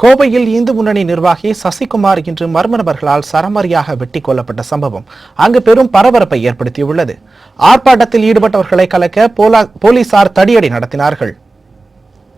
கோவையில் இந்து முன்னணி நிர்வாகி சசிகுமார் இன்று மர்ம நபர்களால் சரமாரியாக வெட்டி கொல்லப்பட்ட சம்பவம் அங்கு பெரும் பரபரப்பை ஏற்படுத்தியுள்ளது. ஆர்ப்பாட்டத்தில் ஈடுபட்டவர்களை கலக்க போலீசார் தடியடி நடத்தினார்கள்.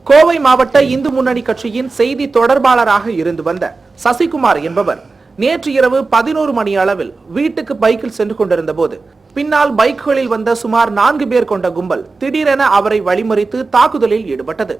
கோவை மாவட்ட இந்து முன்னணி கட்சியின் செய்தி தொடர்பாளராக இருந்து வந்த சசிகுமார் என்பவர் நேற்று இரவு பதினோரு மணி அளவில் வீட்டுக்கு பைக்கில் சென்று கொண்டிருந்த போது பின்னால் பைக்குகளில் வந்த சுமார் நான்கு பேர் கொண்ட கும்பல் திடீரென அவரை வழிமறித்து தாக்குதலில் ஈடுபட்டது.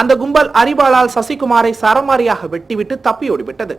அந்த கும்பல் அரிவாளால் சசிகுமாரை சரமாரியாக வெட்டிவிட்டு தப்பியோடிவிட்டது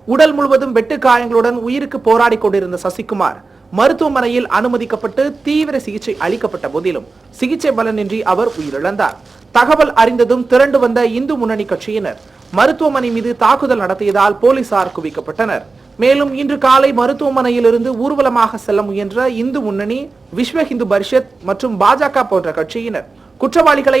உடல் முழுவதும் வெட்டு காயங்களுடன் உயிருக்கு போராடி கொண்டிருந்த சசிகுமார் மருத்துவமனையில் அனுமதிக்கப்பட்டு தீவிர சிகிச்சை அளிக்கப்பட்ட போதிலும் சிகிச்சை பலனின்றி அவர் உயிரிழந்தார். தகவல் அறிந்ததும் திரண்டு வந்த இந்து முன்னணி கட்சியினர் மருத்துவமனை மீது தாக்குதல் நடத்தியதால் போலீசார் குவிக்கப்பட்டனர். மேலும் இன்று காலை மருத்துவமனையில் இருந்து ஊர்வலமாக செல்ல முயன்ற இந்து முன்னணி விஸ்வ ஹிந்து பரிஷத் மற்றும் பாஜக போன்ற கட்சியினர் குற்றவாளிகளை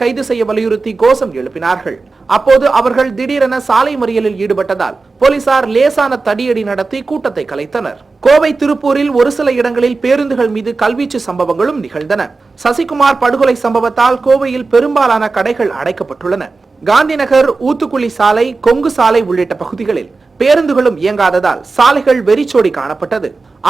கைது செய்ய வலியுறுத்தி கோஷம் எழுப்பினார்கள். அப்போது அவர்கள் திடீரென சாலை மறியலில் ஈடுபட்டதால் போலீசார் லேசான தடியடி நடத்தி கூட்டத்தை கலைத்தனர். கோவை திருப்பூரில் ஒரு சில இடங்களில் பேருந்துகள் மீது கல்வீச்சு சம்பவங்களும் நிகழ்ந்தன. சசிகுமார் படுகொலை சம்பவத்தால் கோவையில் பெரும்பாலான கடைகள் அடைக்கப்பட்டுள்ளன. காந்திநகர் ஊத்துக்குளி சாலை கொங்கு சாலை உள்ளிட்ட பகுதிகளில் பேருந்துகளும் இயங்காததால் சாலைகள் வெறிச்சோடி காணப்பட்டது.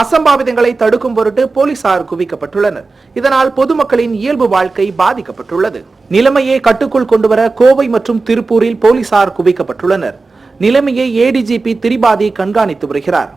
அசம்பாவிதங்களை தடுக்கும் பொருட்டு போலீசார் குவிக்கப்பட்டுள்ளனர். இதனால் பொதுமக்களின் இயல்பு வாழ்க்கை பாதிக்கப்பட்டுள்ளது. நிலைமையை கட்டுக்குள் கொண்டுவர கோவை மற்றும் திருப்பூரில் போலீசார் குவிக்கப்பட்டுள்ளனர். நிலைமையை ஏடிஜிபி திரிபாதி கண்காணித்து வருகிறார்.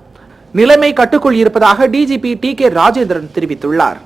நிலைமை கட்டுக்குள் இருப்பதாக டிஜிபி டி கே ராஜேந்திரன் தெரிவித்துள்ளார்.